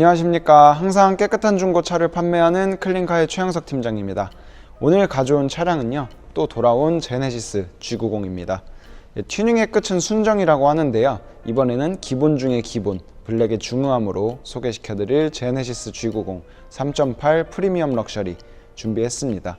안녕하십니까. 항상 깨끗한 중고차를 판매하는 클린카의 최영석 팀장입니다. 오늘 가져온 차량은요, 또 돌아온 제네시스 G90입니다. 예, 튜닝의 끝은 순정이라고 하는데요. 이번에는 기본 중의 기본, 블랙의 중후함으로 소개시켜드릴 제네시스 G90 3.8 프리미엄 럭셔리 준비했습니다.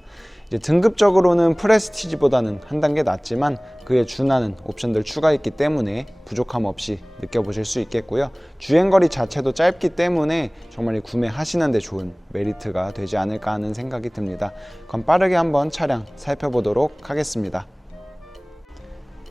이제 등급적으로는 프레스티지보다는 한 단계 낮지만 그에 준하는 옵션들 추가했기 때문에 부족함 없이 느껴보실 수 있겠고요. 주행거리 자체도 짧기 때문에 정말 구매하시는데 좋은 메리트가 되지 않을까 하는 생각이 듭니다. 그럼 빠르게 한번 차량 살펴보도록 하겠습니다.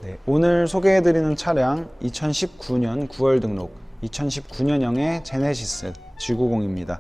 네, 오늘 소개해드리는 차량 2019년 9월 등록 2019년형의 제네시스 G90입니다.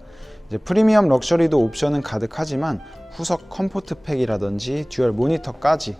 이제 프리미엄 럭셔리도 옵션은 가득하지만 후석 컴포트 팩이라든지 듀얼 모니터까지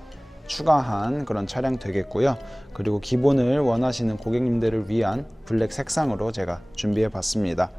추가한 그런 차량 되겠고요. 그리고 기본을 원하시는 고객님들을 위한 블랙 색상으로 제가 준비해 봤습니다.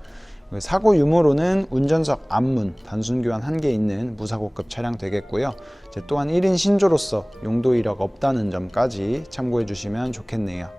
사고 유무로는 운전석 앞문 단순 교환 한 개 있는 무사고급 차량 되겠고요. 이제 또한 1인 신조로서 용도 이력 없다는 점까지 참고해 주시면 좋겠네요.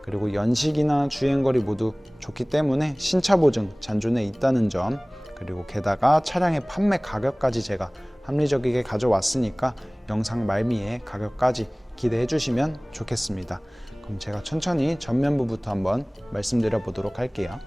그리고 연식이나 주행거리 모두 좋기 때문에 신차 보증 잔존에 있다는 점 그리고 게다가 차량의 판매 가격까지 제가 합리적이게 가져왔으니까 영상 말미에 가격까지 기대해 주시면 좋겠습니다. 그럼 제가 천천히 전면부부터 한번 말씀드려 보도록 할게요.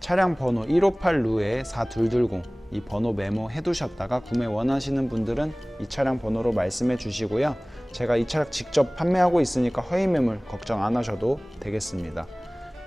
차량 번호 158 루에 4220 이 번호 메모해 두셨다가 구매 원하시는 분들은 이 차량 번호로 말씀해 주시고요. 제가 이 차량 직접 판매하고 있으니까 허위 매물 걱정 안 하셔도 되겠습니다.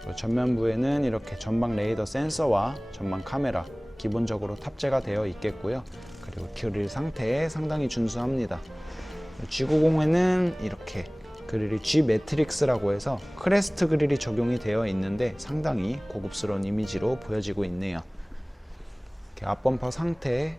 그리고 전면부에는 이렇게 전방 레이더 센서와 전방 카메라 기본적으로 탑재가 되어 있겠고요. 그리고 그릴 상태에 상당히 준수합니다. G90에는 이렇게 그릴이 G 매트릭스라고 해서 크레스트 그릴이 적용이 되어 있는데 상당히 고급스러운 이미지로 보여지고 있네요. 앞범퍼 상태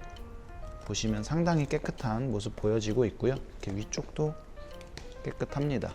보시면 상당히 깨끗한 모습 보여지고 있고요. 이렇게 위쪽도 깨끗합니다.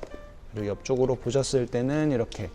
그리고 옆쪽으로 보셨을 때는 이렇게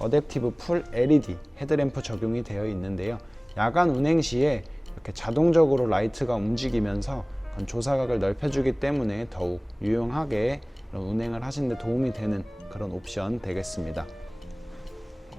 어댑티브 풀 LED 헤드램프 적용이 되어 있는데요. 야간 운행 시에 이렇게 자동적으로 라이트가 움직이면서 조사각을 넓혀주기 때문에 더욱 유용하게 운행을 하시는 데 도움이 되는 그런 옵션 되겠습니다.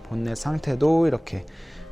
본넷 상태도 이렇게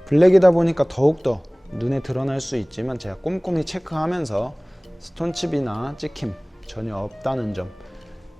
블랙이다 보니까 더욱더 눈에 드러날 수 있지만 제가 꼼꼼히 체크하면서 스톤칩이나 찍힘 전혀 없다는 점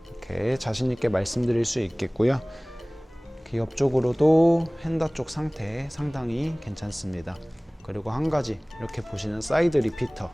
이렇게 자신 있게 말씀드릴 수 있겠고요. 옆쪽으로도 핸더 쪽 상태 상당히 괜찮습니다. 그리고 한 가지 이렇게 보시는 사이드 리피터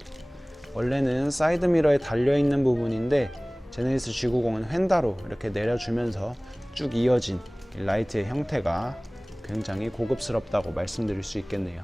원래는 사이드 미러에 달려 있는 부분인데 제네시스 G90은 휀다로 이렇게 내려주면서 쭉 이어진 이 라이트의 형태가 굉장히 고급스럽다고 말씀드릴 수 있겠네요.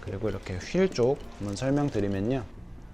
그리고 이렇게 휠 쪽 한번 설명드리면요.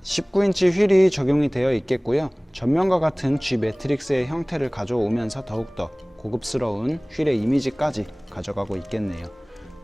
19인치 휠이 적용이 되어 있겠고요. 전면과 같은 G 매트릭스의 형태를 가져오면서 더욱더 고급스러운 휠의 이미지까지 가져가고 있겠네요.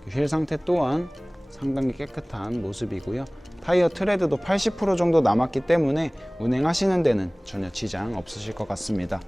휠 상태 또한 상당히 깨끗한 모습이고요. 타이어 트레드도 80% 정도 남았기 때문에 운행하시는 데는 전혀 지장 없으실 것 같습니다.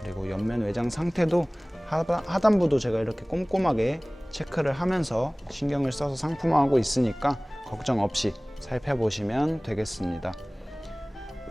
그리고 옆면 외장 상태도 하단부도 제가 이렇게 꼼꼼하게 체크를 하면서 신경을 써서 상품화하고 있으니까 걱정 없이 살펴보시면 되겠습니다.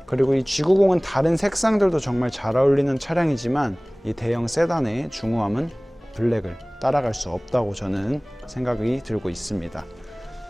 그리고 이 G90은 다른 색상들도 정말 잘 어울리는 차량이지만 이 대형 세단의 중후함은 블랙을 따라갈 수 없다고 저는 생각이 들고 있습니다.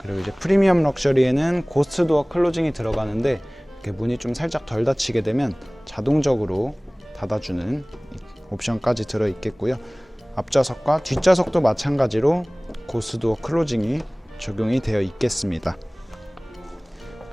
그리고 이제 프리미엄 럭셔리에는 고스트 도어 클로징이 들어가는데 이렇게 문이 좀 살짝 덜 닫히게 되면 자동적으로 닫아주는 옵션까지 들어 있겠고요. 앞좌석과 뒷좌석도 마찬가지로 고스트 도어 클로징이 적용이 되어 있겠습니다.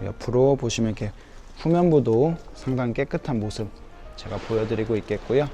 옆으로 보시면 이렇게 후면부도 상당히 깨끗한 모습 제가 보여드리고 있겠고요.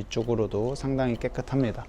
위쪽으로도 상당히 깨끗합니다.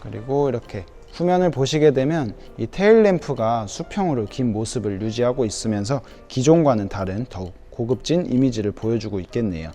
그리고 이렇게 후면을 보시게 되면 이 테일 램프가 수평으로 긴 모습을 유지하고 있으면서 기존과는 다른 더욱 고급진 이미지를 보여주고 있겠네요.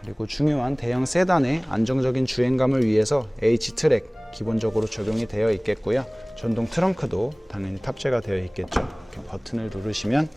그리고 중요한 대형 세단의 안정적인 주행감을 위해서 H-트랙 기본적으로 적용이 되어 있겠고요. 전동 트렁크도 당연히 탑재가 되어 있겠죠. 버튼을 누르시면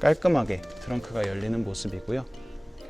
깔끔하게 트렁크가 열리는 모습이고요.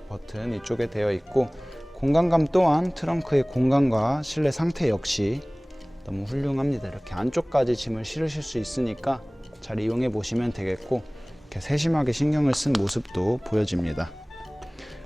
버튼 이쪽에 되어 있고 공간감 또한 트렁크의 공간과 실내 상태 역시 너무 훌륭합니다. 이렇게 안쪽까지 짐을 실으실 수 있으니까 잘 이용해 보시면 되겠고 이렇게 세심하게 신경을 쓴 모습도 보여집니다.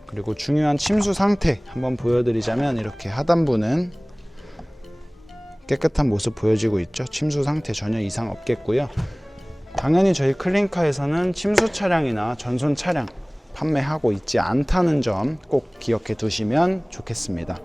그리고 중요한 침수 상태 한번 보여드리자면 이렇게 하단부는 깨끗한 모습 보여지고 있죠. 침수 상태 전혀 이상 없겠고요. 당연히 저희 클린카에서는 침수 차량이나 전손 차량 판매하고 있지 않다는 점 꼭 기억해 두시면 좋겠습니다.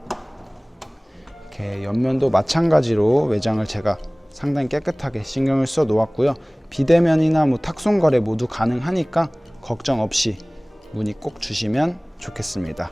이렇게 옆면도 마찬가지로 외장을 제가 상당히 깨끗하게 신경을 써 놓았고요. 비대면이나 뭐 탁송 거래 모두 가능하니까 걱정 없이 문의 꼭 주시면 좋겠습니다.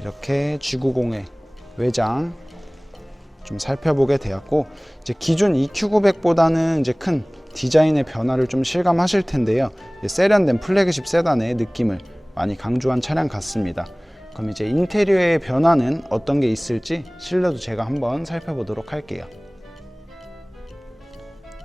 이렇게 G90의 외장 좀 살펴보게 되었고 이제 기존 EQ900보다는 이제 큰 디자인의 변화를 좀 실감하실 텐데요. 세련된 플래그십 세단의 느낌을 많이 강조한 차량 같습니다. 그럼 이제 인테리어의 변화는 어떤 게 있을지 실내도 제가 한번 살펴보도록 할게요.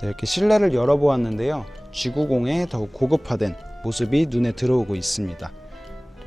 네, 이렇게 실내를 열어보았는데요. G90의 더욱 고급화된 모습이 눈에 들어오고 있습니다.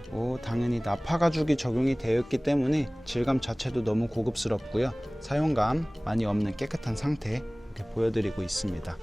그리고 당연히 나파 가죽이 적용이 되어 있기 때문에 질감 자체도 너무 고급스럽고요. 사용감 많이 없는 깨끗한 상태 이렇게 보여드리고 있습니다.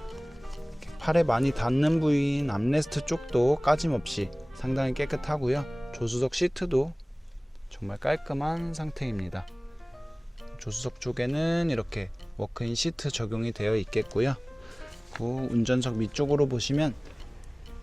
팔에 많이 닿는 부위인 암레스트 쪽도 까짐없이 상당히 깨끗하고요. 조수석 시트도 정말 깔끔한 상태입니다. 조수석 쪽에는 이렇게 워크인 시트 적용이 되어 있겠고요. 그 운전석 밑쪽으로 보시면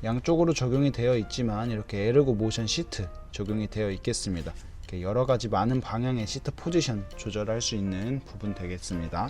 양쪽으로 적용이 되어 있지만 이렇게 에르고 모션 시트 적용이 되어 있겠습니다. 이렇게 여러 가지 많은 방향의 시트 포지션 조절할 수 있는 부분 되겠습니다.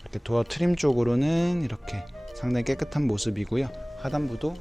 이렇게 도어 트림 쪽으로는 이렇게 상당히 깨끗한 모습이고요. 하단부도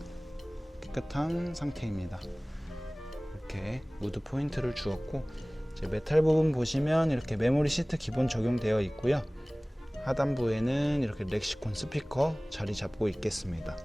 깨끗한 상태입니다. 이렇게 무드 포인트를 주었고 메탈 부분 보시면 이렇게 메모리 시트 기본 적용되어 있고요. 하단부에는 이렇게 렉시콘 스피커 자리 잡고 있겠습니다.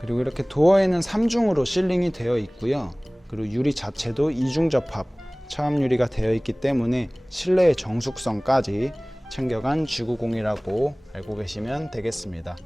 그리고 이렇게 도어에는 3중으로 실링이 되어 있고요. 그리고 유리 자체도 이중 접합 차암 유리가 되어 있기 때문에 실내의 정숙성까지 챙겨간 G90이라고 알고 계시면 되겠습니다.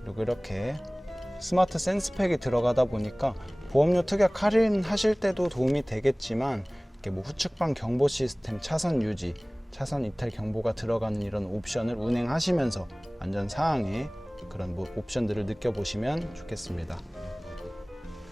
그리고 이렇게 스마트 센스팩이 들어가다 보니까 보험료 특약 할인 하실 때도 도움이 되겠지만 이렇게 뭐 후측방 경보 시스템 차선 유지, 차선 이탈 경보가 들어가는 이런 옵션을 운행하시면서 안전 사항에 그런 뭐 옵션들을 느껴보시면 좋겠습니다.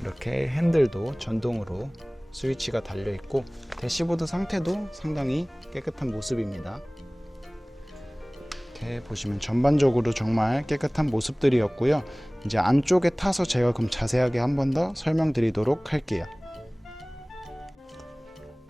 이렇게 핸들도 전동으로 스위치가 달려 있고 대시보드 상태도 상당히 깨끗한 모습입니다. 이렇게 보시면 전반적으로 정말 깨끗한 모습들이었고요. 이제 안쪽에 타서 제가 그럼 자세하게 한 번 더 설명드리도록 할게요.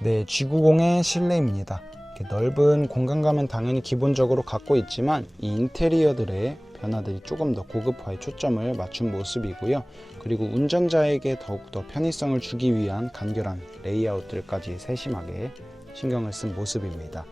네, G90의 실내입니다. 넓은 공간감은 당연히 기본적으로 갖고 있지만 이 인테리어들의 변화들이 조금 더 고급화에 초점을 맞춘 모습이고요. 그리고 운전자에게 더욱더 편의성을 주기 위한 간결한 레이아웃들까지 세심하게 신경을 쓴 모습입니다.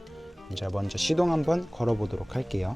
이제 먼저 시동 한번 걸어 보도록 할게요.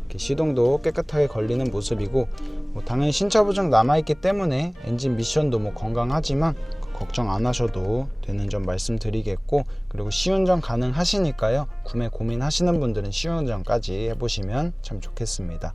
이렇게 시동도 깨끗하게 걸리는 모습이고 뭐 당연히 신차 보정 남아있기 때문에 엔진 미션도 뭐 건강하지만 걱정 안 하셔도 되는 점 말씀드리겠고 그리고 시운전 가능하시니까요. 구매 고민하시는 분들은 시운전까지 해보시면 참 좋겠습니다.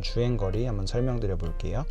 주행거리 한번 설명드려 볼게요.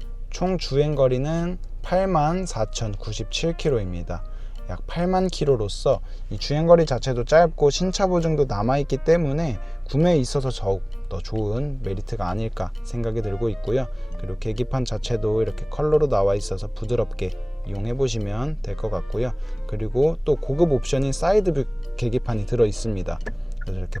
총 주행거리는 84,097km입니다 약 8만 킬로로서 이 주행거리 자체도 짧고 신차 보증도 남아있기 때문에 구매에 있어서 더욱 더 좋은 메리트가 아닐까 생각이 들고 있고요 그리고 계기판 자체도 이렇게 컬러로 나와 있어서 부드럽게 이용해 보시면 될 것 같고요. 그리고 또 고급 옵션인 사이드뷰 계기판이 들어 있습니다. 그래서 이렇게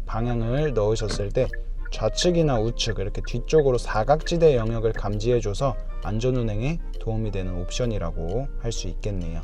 방향을 넣으셨을 때 좌측이나 우측 이렇게 뒤쪽으로 사각지대 영역을 감지해줘서 안전운행에 도움이 되는 옵션이라고 할 수 있겠네요.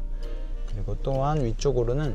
그리고 또한 위쪽으로는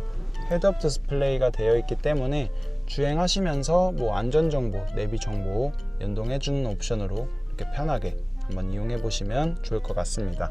헤드업 디스플레이가 되어 있기 때문에 주행하시면서 뭐 안전 정보, 내비 정보 연동해 주는 옵션으로 이렇게 편하게 한번 이용해 보시면 좋을 것 같습니다.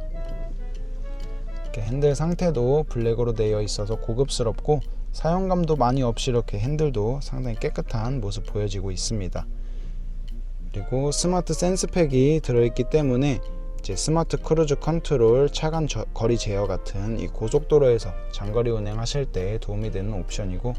이렇게 핸들 상태도 블랙으로 되어 있어서 고급스럽고 사용감도 많이 없이 이렇게 핸들도 상당히 깨끗한 모습 보여지고 있습니다. 그리고 스마트 센스팩이 들어있기 때문에 이제 스마트 크루즈 컨트롤, 차간 저, 거리 제어 같은 이 고속도로에서 장거리 운행하실 때 도움이 되는 옵션이고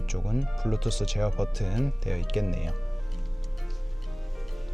이쪽은 블루투스 제어 버튼 되어 있겠네요.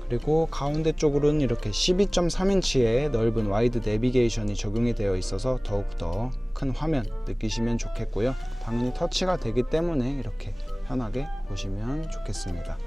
그리고 가운데 쪽으로는 이렇게 12.3인치의 넓은 와이드 내비게이션이 적용이 되어 있어서 더욱더 큰 화면 느끼시면 좋겠고요. 당연히 터치가 되기 때문에 이렇게 편하게 보시면 좋겠습니다.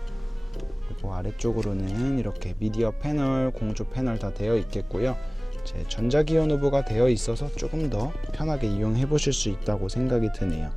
그리고 아래쪽으로는 이렇게 미디어 패널, 공조 패널 다 되어 있겠고요. 제 전자기어 노브가 되어 있어서 조금 더 편하게 이용해 보실 수 있다고 생각이 드네요.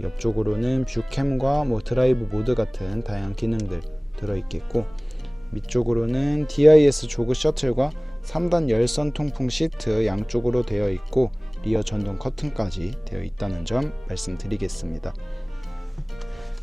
옆쪽으로는 뷰캠과 뭐 드라이브 모드 같은 다양한 기능들 들어 있겠고 밑쪽으로는 DIS 조그 셔틀과 3단 열선 통풍 시트 양쪽으로 되어 있고 리어 전동 커튼까지 되어 있다는 점 말씀드리겠습니다.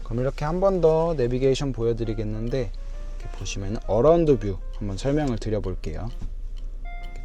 그럼 이렇게 한 번 더 내비게이션 보여드리겠는데 보시면 어라운드 뷰 한번 설명을 드려볼게요.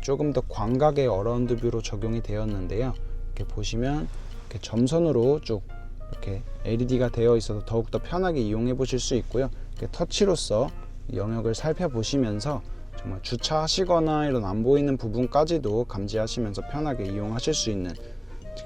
조금 더 광각의 어라운드 뷰로 적용이 되었는데요. 이렇게 보시면 이렇게 점선으로 쭉 이렇게 LED가 되어 있어서 더욱더 편하게 이용해 보실 수 있고요. 이렇게 터치로서 영역을 살펴보시면서 정말 주차하시거나 이런 안 보이는 부분까지도 감지하시면서 편하게 이용하실 수 있는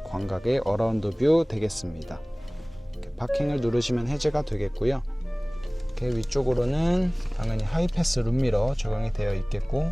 광각의 어라운드 뷰 되겠습니다. 이렇게 파킹을 누르시면 해제가 되겠고요. 이렇게 위쪽으로는 당연히 하이패스 룸미러 적용이 되어 있겠고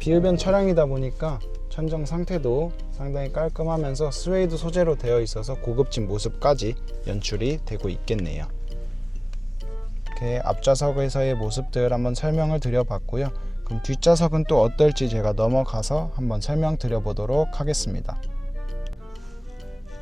비흡연 차량이다 보니까 천정 상태도 상당히 깔끔하면서 스웨이드 소재로 되어 있어서 고급진 모습까지 연출이 되고 있겠네요. 이렇게 앞좌석에서의 모습들 한번 설명을 드려봤고요. 그럼 뒷좌석은 또 어떨지 제가 넘어가서 한번 설명드려 보도록 하겠습니다.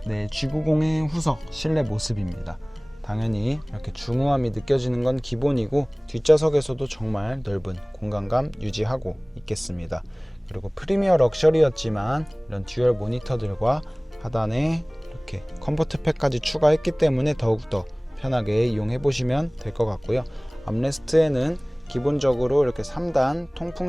네, G90의 후석 실내 모습입니다. 당연히 이렇게 중후함이 느껴지는 건 기본이고 뒷좌석에서도 정말 넓은 공간감 유지하고 있겠습니다. 그리고 프리미어 럭셔리였지만 이런 듀얼 모니터들과 하단에 이렇게 컴포트 팩까지 추가했기 때문에 더욱더 편하게 이용해 보시면 될 것 같고요. 암레스트에는 기본적으로 이렇게 3단 통풍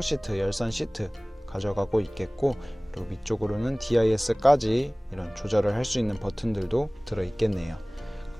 시트, 열선 시트 가져가고 있겠고 그리고 위쪽으로는 DIS까지 이런 조절을 할 수 있는 버튼들도 들어 있겠네요.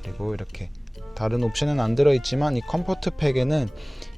그리고 이렇게 다른 옵션은 안 들어 있지만 이 컴포트 팩에는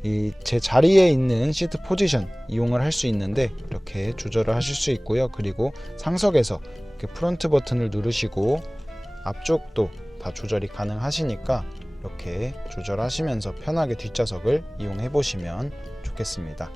이 제 자리에 있는 시트 포지션 이용을 할 수 있는데 이렇게 조절을 하실 수 있고요. 그리고 상석에서 이렇게 프론트 버튼을 누르시고 앞쪽도 다 조절이 가능하시니까 이렇게 조절하시면서 편하게 뒷좌석을 이용해 보시면 좋겠습니다.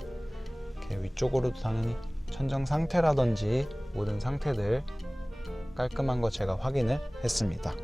이렇게 위쪽으로도 당연히 천정 상태라든지 모든 상태들 깔끔한 거 제가 확인을 했습니다.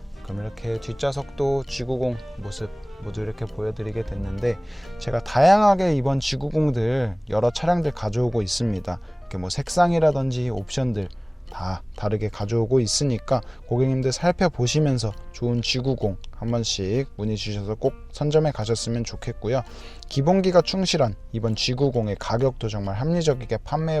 그럼 이렇게 뒷좌석도 G90 모습 모두 이렇게 보여드리게 됐는데 제가 다양하게 이번 G90들 여러 차량들 가져오고 있습니다. 이렇게 뭐 색상이라든지 옵션들 다 다르게 가져오고 있으니까 고객님들 살펴보시면서 좋은 G90 한 번씩 문의 주셔서 꼭 선점해 가셨으면 좋겠고요. 기본기가 충실한 이번 G90의 가격도 정말 합리적이게 판매해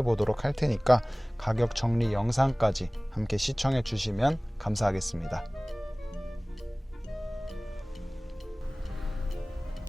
보도록 할 테니까 가격 정리 영상까지 함께 시청해 주시면 감사하겠습니다.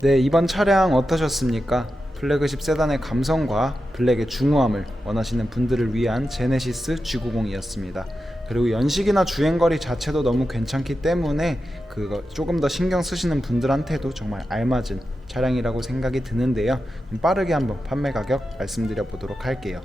네, 이번 차량 어떠셨습니까? 플래그십 세단의 감성과 블랙의 중후함을 원하시는 분들을 위한 제네시스 G90이었습니다. 그리고 연식이나 주행거리 자체도 너무 괜찮기 때문에 그거 조금 더 신경 쓰시는 분들한테도 정말 알맞은 차량이라고 생각이 드는데요. 빠르게 한번 판매 가격 말씀드려 보도록 할게요.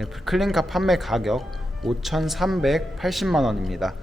예, 클린카 판매 가격 5,380만 원입니다.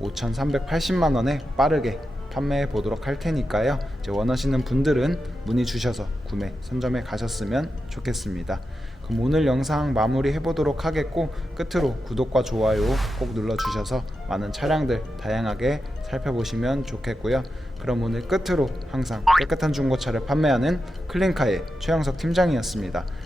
5,380만 원에 빠르게 판매해 보도록 할 테니까요. 원하시는 분들은 문의 주셔서 구매 선점해 가셨으면 좋겠습니다. 그럼 오늘 영상 마무리 해보도록 하겠고 끝으로 구독과 좋아요 꼭 눌러 주셔서 많은 차량들 다양하게 살펴보시면 좋겠고요. 그럼 오늘 끝으로 항상 깨끗한 중고차를 판매하는 클린카의 최영석 팀장이었습니다.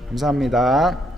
감사합니다.